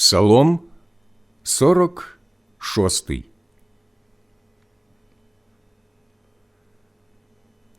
Псалом 46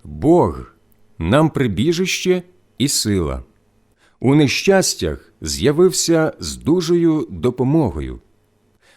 Бог нам прибіжище і сила. У нещастях з'явився з дужою допомогою.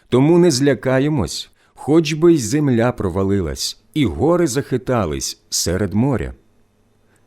Тому не злякаємось, хоч би й земля провалилась, і гори захитались серед моря.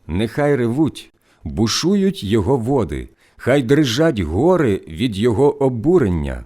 Нехай ревуть, бушують його води, хай дрижать гори від його обурення.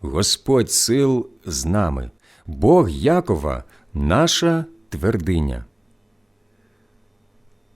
Господь сил з нами, Бог Якова, наша твердиня.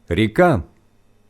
Ріка,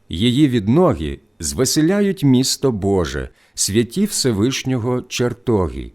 її відноги звеселяють місто Боже, святі Всевишнього чертоги.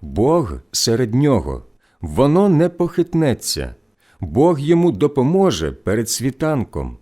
Бог серед нього, воно не похитнеться, Бог йому допоможе перед світанком.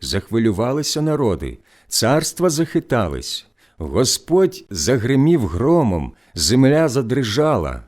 Захвилювалися народи, царства захитались, Господь загримів громом, земля задрижала.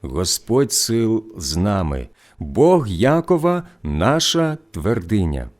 Господь сил з нами, Бог Якова, наша твердиня.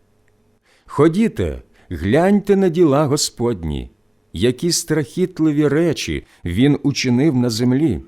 Ходіте, гляньте на діла Господні, які страхітливі речі Він учинив на землі.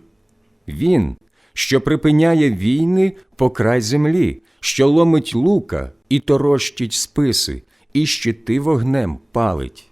Він, що припиняє війни по край землі, що ломить лука і торощить списи, і щити вогнем палить.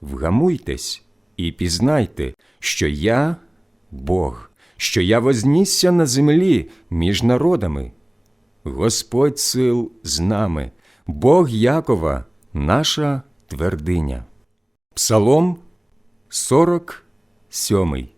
Вгамуйтесь і пізнайте, що я Бог, що я вознісся на землі між народами. Господь сил з нами, Бог Якова, наша твердиня. Псалом 47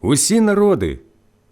Усі народи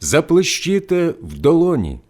заплещіте в долоні,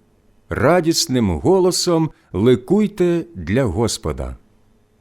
радісним голосом ликуйте для Господа.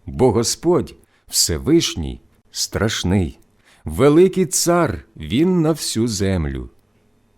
Бо Господь Всевишній, страшний, великий цар Він на всю землю.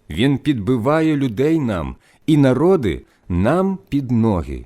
Він підбиває людей нам і народи нам під ноги.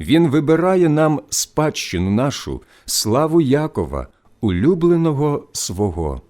Він вибирає нам спадщину нашу, славу Якова, улюбленого свого.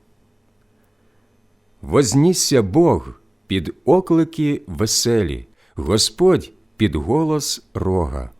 Вознісся Бог під оклики веселі, Господь під голос рога.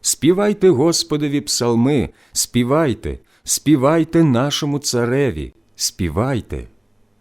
Співайте Господові псалми, співайте, співайте нашому цареві, співайте,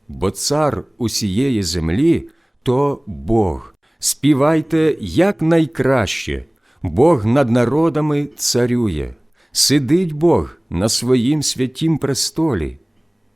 бо цар усієї землі то Бог. Співайте якнайкраще, Бог над народами царює, сидить Бог на своїм святім престолі.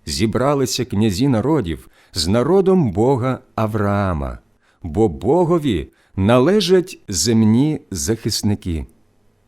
Зібралися князі народів з народом Бога Авраама, бо Богові належать земні захисники.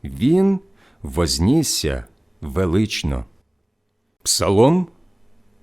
Він вознісся велично. Псалом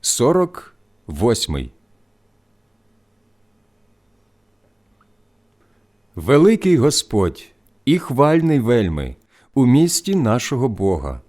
48 Великий Господь і хвальний вельми у місті нашого Бога.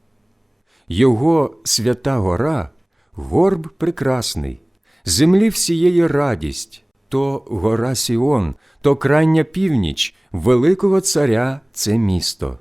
Його свята гора, горб прекрасний, землі всієї радість, то гора Сіон, то крайня північ, великого царя це місто.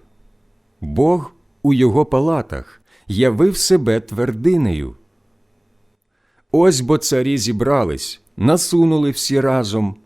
Бог у його палатах явив себе твердинею. Ось бо царі зібрались, насунули всі разом,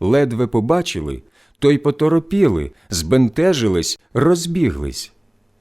ледве побачили, то й поторопіли, збентежились, розбіглись.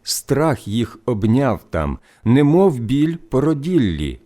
Страх їх обняв там, немов біль породіллі,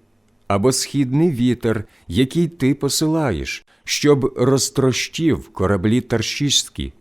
або східний вітер, який ти посилаєш, щоб розтрощив кораблі таршістські.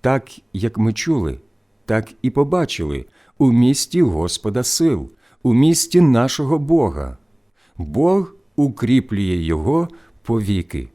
Так, як ми чули, так і побачили у місті Господа сил, у місті нашого Бога. Бог укріплює його повіки.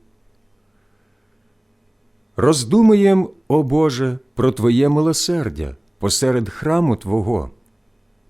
Роздумуєм, о Боже, про Твоє милосердя посеред храму Твого,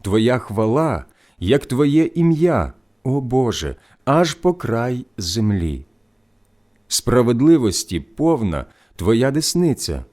Твоя хвала, як Твоє ім'я, о Боже, аж по край землі. Справедливості повна Твоя десниця.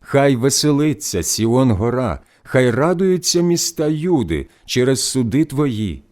Хай веселиться Сіон гора, хай радуються міста Юди через суди Твої.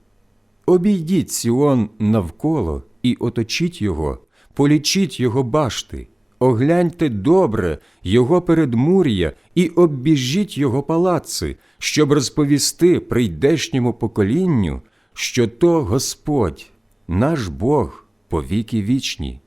Обійдіть Сіон навколо і оточіть його, полічіть його башти, огляньте добре його передмур'я і оббіжіть його палаци, щоб розповісти прийдешньому поколінню, що то Господь, наш Бог, повіки вічні,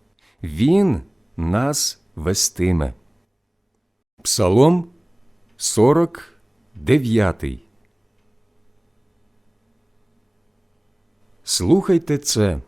Він нас вестиме. Псалом 49 Слухайте це,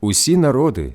усі народи,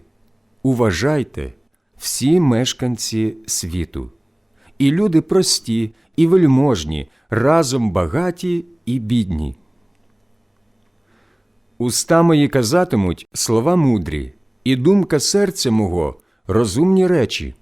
уважайте, всі мешканці світу, і люди прості, і вельможні, разом багаті і бідні. Уста мої казатимуть слова мудрі, і думка серця мого розумні речі.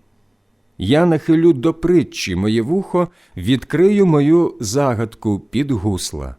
Я нахилю до притчі моє вухо, відкрию мою загадку під гусла.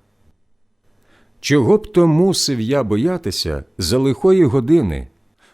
Чого б то мусив я боятися за лихої години,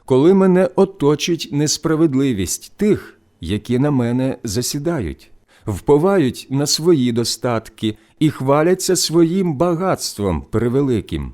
коли мене оточить несправедливість тих, які на мене засідають, вповають на свої достатки і хваляться своїм багатством превеликим.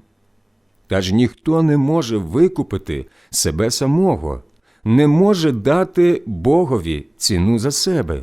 Та ж ніхто не може викупити себе самого, не може дати Богові ціну за себе.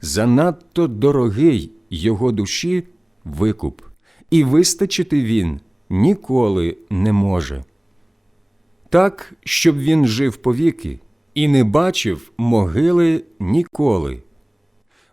Занадто дорогий його душі викуп, і вистачити він ніколи не може. Так, щоб він жив повіки і не бачив могили ніколи.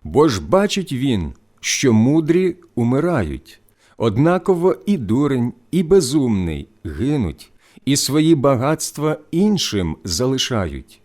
Бо ж бачить він, що мудрі умирають, однаково і дурень, і безумний гинуть, і свої багатства іншим залишають.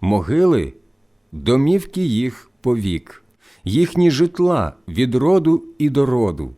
Могили домівки їх повік, їхні житла від роду і до роду,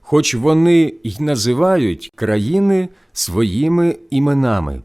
хоч вони й називають країни своїми іменами.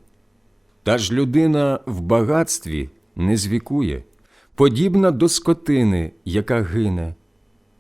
Та ж людина в багатстві не звікує, подібна до скотини, яка гине.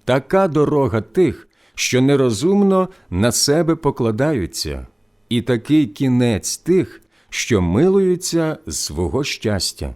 Така дорога тих, що нерозумно на себе покладаються, і такий кінець тих, що милуються з свого щастя.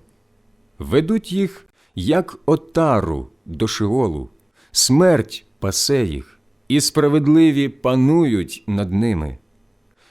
Ведуть їх, як отару до шиолу, смерть пасе їх, і справедливі панують над ними.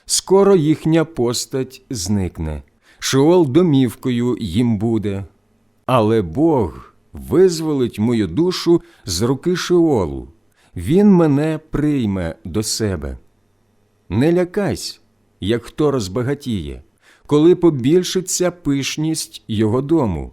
Скоро їхня постать зникне, шиол домівкою їм буде. Але Бог визволить мою душу з руки Шиолу, Він мене прийме до себе. Не лякайсь, як хто розбагатіє, коли побільшиться пишність його дому,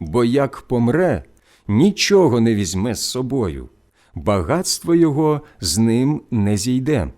бо як помре, нічого не візьме з собою, багатство його з ним не зійде.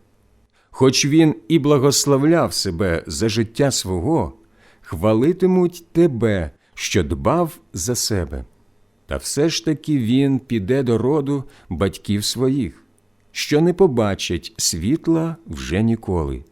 Хоч він і благословляв себе за життя свого, хвалитимуть тебе, що дбав за себе. Та все ж таки він піде до роду батьків своїх, що не побачить світла вже ніколи.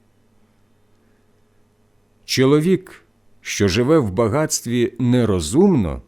Чоловік, що живе в багатстві нерозумно,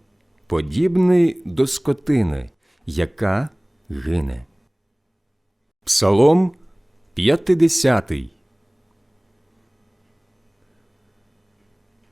подібний до скотини, яка гине. Псалом 50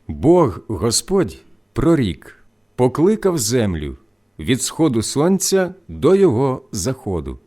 Бог Господь прорік, покликав землю від сходу сонця до його заходу.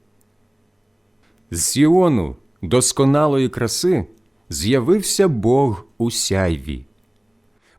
З Сіону досконалої краси з'явився Бог у сяйві.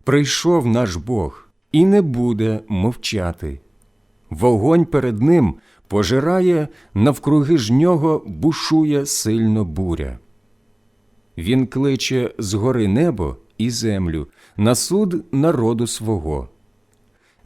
Прийшов наш Бог і не буде мовчати. Вогонь перед ним пожирає, навкруги ж нього бушує сильно буря. Він кличе з гори небо і землю на суд народу свого.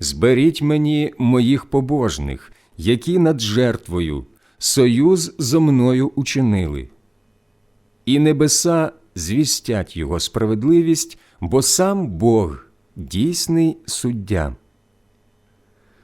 Зберіть мені моїх побожних, які над жертвою союз зо мною учинили. І небеса звістять його справедливість, бо сам Бог дійсний суддя.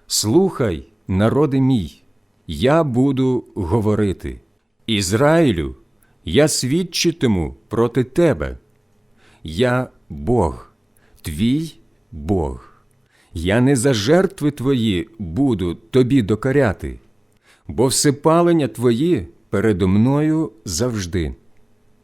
Слухай, народи мій, я буду говорити. Ізраїлю, я свідчитиму проти тебе. Я Бог, твій Бог. Я не за жертви твої буду тобі докоряти, бо всепалення твої передо мною завжди.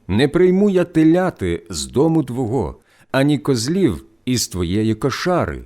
Не прийму я теляти з дому твого, ані козлів із твоєї кошари.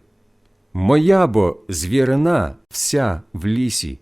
Моя бо звірина вся в лісі,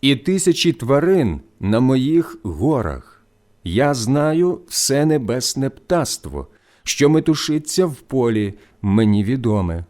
і тисячі тварин на моїх горах. Я знаю все небесне птаство, що метушиться в полі, мені відоме.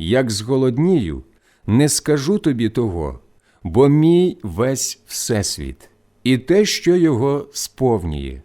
Як зголоднію, не скажу тобі того, бо мій весь всесвіт, і те, що його сповнює.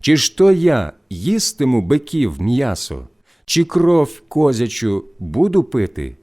Чи ж то я їстиму биків м'ясо, чи кров козячу буду пити?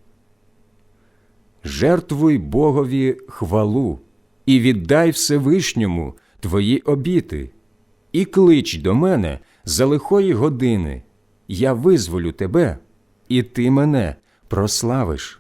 Жертвуй Богові хвалу і віддай Всевишньому твої обіти, і клич до мене за лихої години я визволю тебе, і ти мене прославиш.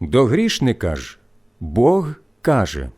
До грішника ж Бог каже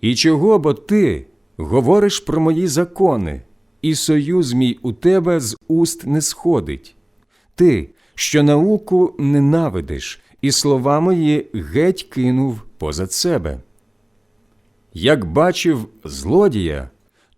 І чого бо ти говориш про мої закони, і союз мій у тебе з уст не сходить? Ти, що науку ненавидиш, і слова мої геть кинув позад себе. Як бачив злодія,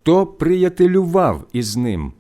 то приятелював із ним,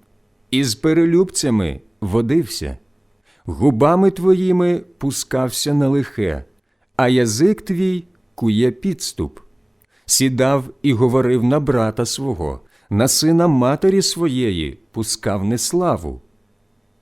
і з перелюбцями водився, губами твоїми пускався на лихе, а язик твій кує підступ. Сідав і говорив на брата свого, на сина матері своєї пускав неславу.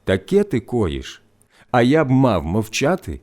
Таке ти коїш, а я б мав мовчати?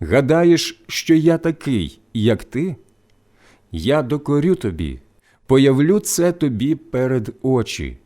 Гадаєш, що я такий, як ти? Я докорю тобі, появлю це тобі перед очі.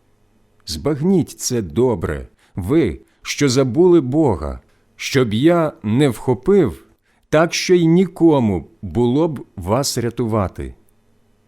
Збагніть це добре, ви, що забули Бога, щоб я не вхопив, так що й нікому було б вас рятувати.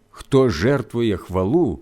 Хто жертвує хвалу,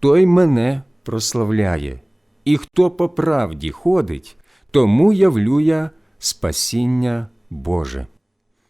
той мене прославляє, і хто по правді ходить, тому явлю я спасіння Боже.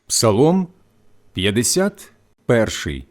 Псалом 51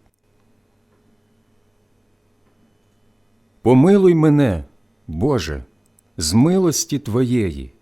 Помилуй мене, Боже, з милості Твоєї,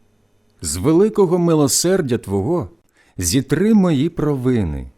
з великого милосердя Твого зітри мої провини,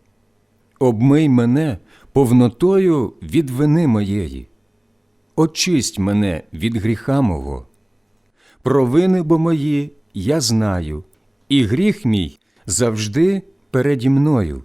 обмий мене повнотою від вини моєї, очисть мене від гріха мого. Провини бо мої я знаю, і гріх мій завжди переді мною.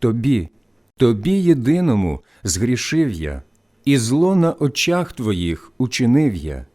Тобі, тобі єдиному згрішив я, і зло на очах твоїх учинив я,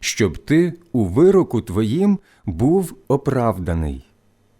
щоб ти у вироку твоїм був оправданий,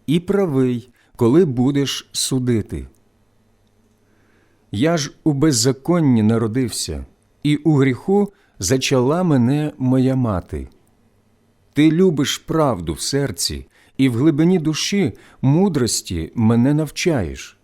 і правий, коли будеш судити. Я ж у беззаконні народився, і у гріху зачала мене моя мати. Ти любиш правду в серці, і в глибині душі мудрості мене навчаєш.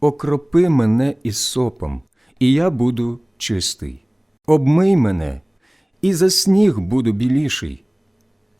Окропи мене із сопом, і я буду чистий. Обмий мене, і за сніг буду біліший.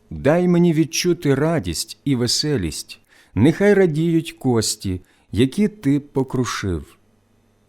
Дай мені відчути радість і веселість, нехай радіють кості, які ти покрушив.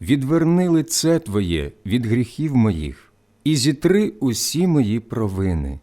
Відверни лице Твоє від гріхів моїх, і зітри усі мої провини.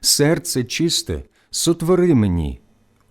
Серце чисте сотвори мені,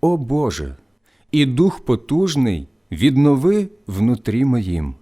о Боже, і дух потужний віднови внутрі моїм.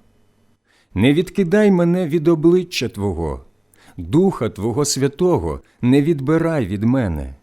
Не відкидай мене від обличчя Твого, Духа Твого Святого не відбирай від мене.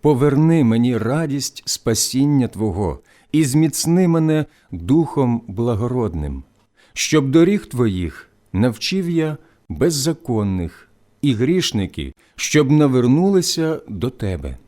Поверни мені радість спасіння Твого і зміцни мене Духом благородним, щоб доріг Твоїх навчив я беззаконних і грішники, щоб навернулися до Тебе.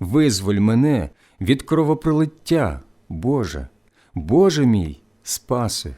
Визволь мене від кровопролиття, Боже, Боже мій, спаси,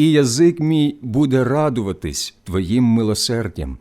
і язик мій буде радуватись Твоїм милосердям.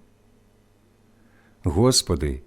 Господи,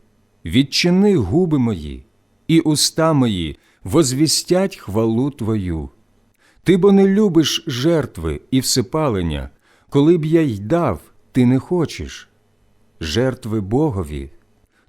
відчини губи мої, і уста мої возвістять хвалу Твою. Ти бо не любиш жертви і всипалення, коли б я й дав, ти не хочеш. Жертви Богові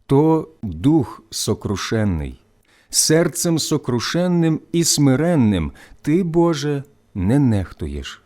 то дух сокрушенний, серцем сокрушенним і смиренним ти, Боже, не нехтуєш.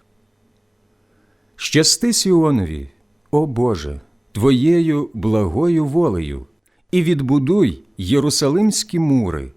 Щасти Сіонові, о Боже, Твоєю благою волею, і відбудуй Єрусалимські мури.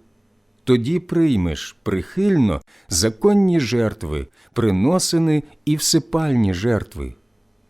Тоді приймеш прихильно законні жертви, приносини і всипальні жертви.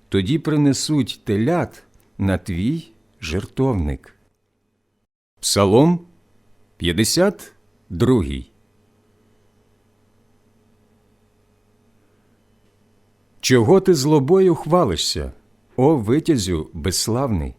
Тоді принесуть телят на твій жертовник. Псалом 52 Чого ти злобою хвалишся, о витязю безславний?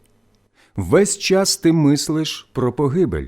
Весь час ти мислиш про погибель,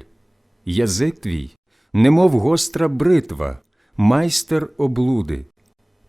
язик твій, немов гостра бритва, майстер облуди.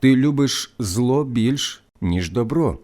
Ти любиш зло більш, ніж добро,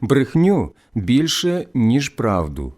брехню більше, ніж правду.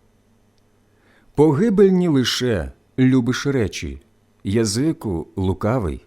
Погибельні лише любиш речі, язику лукавий.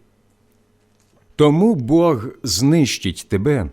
Тому Бог знищить тебе,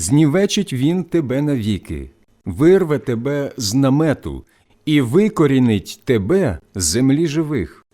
знівечить Він тебе навіки, вирве тебе з намету і викорінить тебе з землі живих.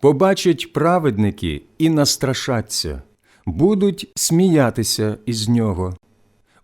Побачать праведники і настрашаться, будуть сміятися із нього.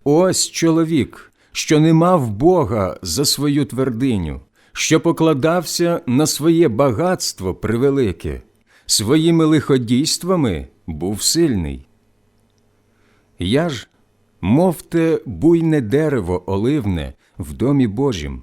Ось чоловік, що не мав Бога за свою твердиню, що покладався на своє багатство превелике, своїми лиходійствами був сильний. Я ж, мов те буйне дерево оливне в домі Божім,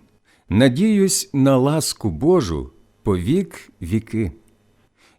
надіюсь на ласку Божу по вік віки.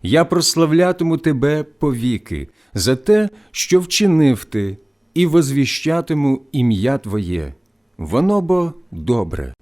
Я прославлятиму тебе повіки за те, що вчинив ти, і возвіщатиму ім'я Твоє, воно бо добре,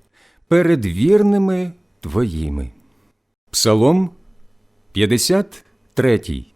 перед вірними Твоїми. Псалом 53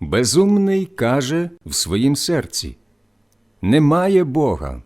Безумний каже в своїм серці Немає Бога.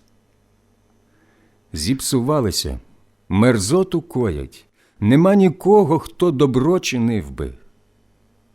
Зіпсувалися, мерзоту коять, нема нікого, хто добро чинив би.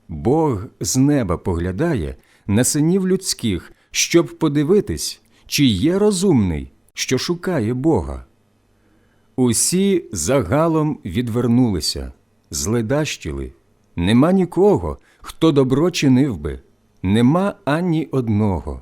Бог з неба поглядає на синів людських, щоб подивитись, чи є розумний, що шукає Бога. Усі загалом відвернулися, зледащили. Нема нікого, хто добро чинив би, нема ані одного.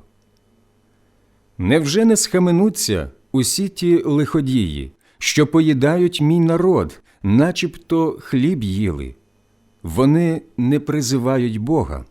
Невже не схаменуться усі ті лиходії, що поїдають мій народ, начебто хліб їли? Вони не призивають Бога,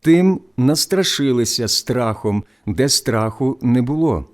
тим настрашилися страхом, де страху не було.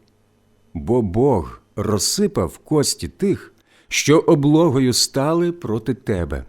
Бо Бог розсипав кості тих, що облогою стали проти тебе.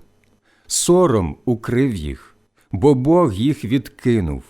Сором укрив їх, бо Бог їх відкинув.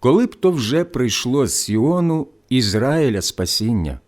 Коли б то вже прийшло з Сіону Ізраїля спасіння,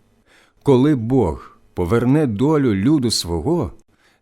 коли Бог поверне долю люду свого,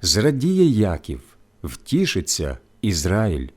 зрадіє Яків, втішиться Ізраїль.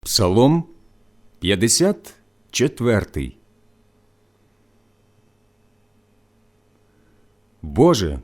Псалом 54 Боже,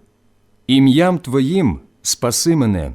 ім'ям Твоїм спаси мене,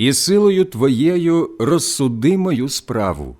і силою Твоєю розсуди мою справу.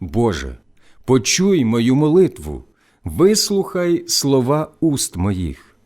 Боже, почуй мою молитву, вислухай слова уст моїх,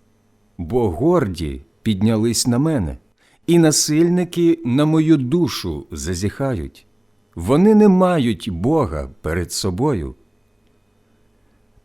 бо горді піднялись на мене, і насильники на мою душу зазіхають. Вони не мають Бога перед собою.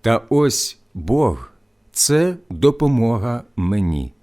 Та ось Бог це допомога мені.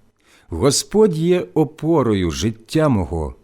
Господь є опорою життя мого.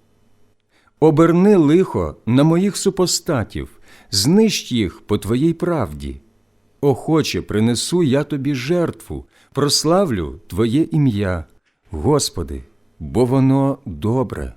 Оберни лихо на моїх супостатів, знищ їх по твоїй правді. Охоче принесу я тобі жертву, прославлю Твоє ім'я, Господи, бо воно добре.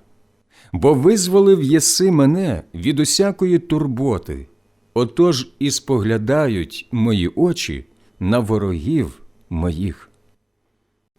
Бо визволив єси мене від усякої турботи, отож і споглядають мої очі на ворогів моїх.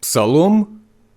Псалом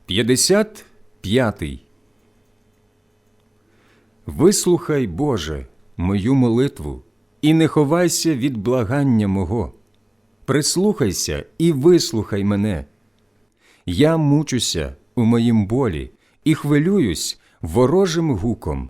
55 Вислухай, Боже, мою молитву, і не ховайся від благання мого. Прислухайся і вислухай мене. Я мучуся у моїм болі і хвилююсь ворожим гуком,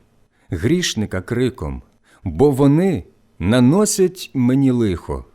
грішника криком, бо вони наносять мені лихо,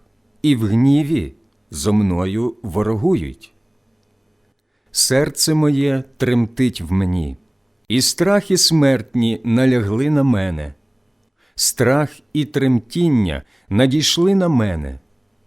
і в гніві зо мною ворогують. Серце моє тремтить в мені, і страхи смертні налягли на мене. Страх і тремтіння надійшли на мене,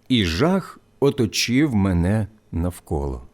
і жах оточив мене навколо.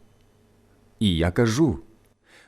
І я кажу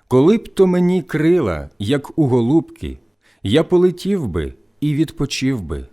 коли б то мені крила, як у голубки, я полетів би і відпочив би.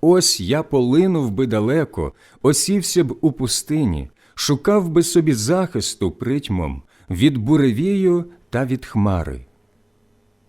Ось я полинув би далеко, осівся б у пустині, шукав би собі захисту притьмом від буревію та від хмари.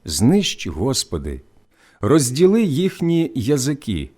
Знищ, Господи, розділи їхні язики,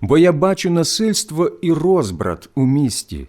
бо я бачу насильство і розбрат у місті.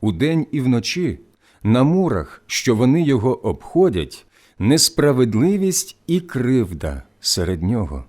Удень і вночі на мурах, що вони його обходять, несправедливість і кривда серед нього.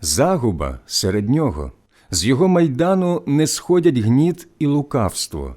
Загуба серед нього, з його майдану не сходять гніт і лукавство.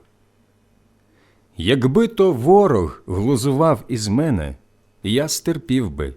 Якби то ворог глузував із мене, я стерпів би,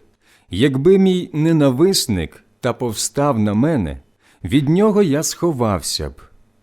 якби мій ненависник та повстав на мене, від нього я сховався б.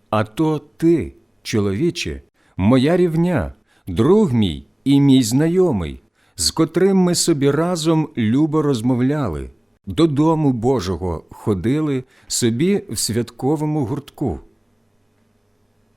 А то ти, чоловіче, моя рівня, друг мій і мій знайомий, з котрим ми собі разом любо розмовляли, до дому Божого ходили собі в святковому гуртку.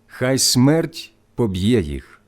Хай смерть поб'є їх,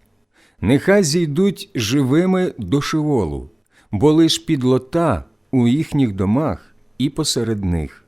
нехай зійдуть живими до шиволу, бо лиш підлота у їхніх домах і посеред них.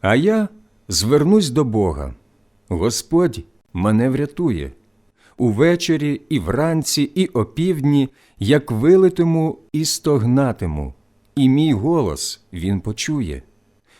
А я звернусь до Бога. Господь мене врятує. Увечері і вранці, і опівдні, як вилитиму і стогнатиму, і мій голос він почує.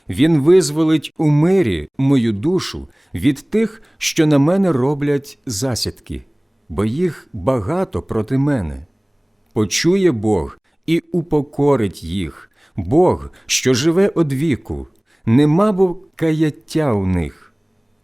Він визволить у мирі мою душу від тих, що на мене роблять засідки, бо їх багато проти мене. Почує Бог і упокорить їх, Бог, що живе одвіку, нема бо каяття у них.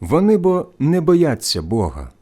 Вони бо не бояться Бога.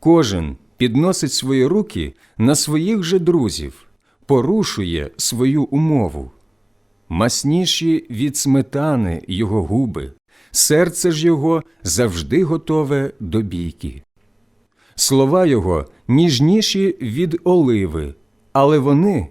Кожен підносить свої руки на своїх же друзів, порушує свою умову. Масніші від сметани його губи, серце ж його завжди готове до бійки. Слова його ніжніші від оливи, але вони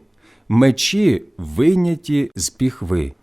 мечі вийняті з піхви.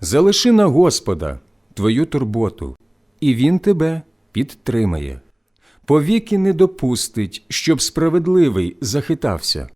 Залиши на Господа твою турботу, і Він тебе підтримає. Повіки не допустить, щоб справедливий захитався.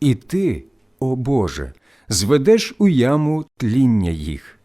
І ти, о Боже, зведеш у яму тління їх.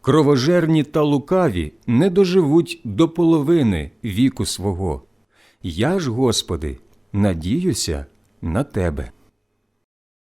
Кровожерні та лукаві не доживуть до половини віку свого. Я ж, Господи, надіюся на Тебе.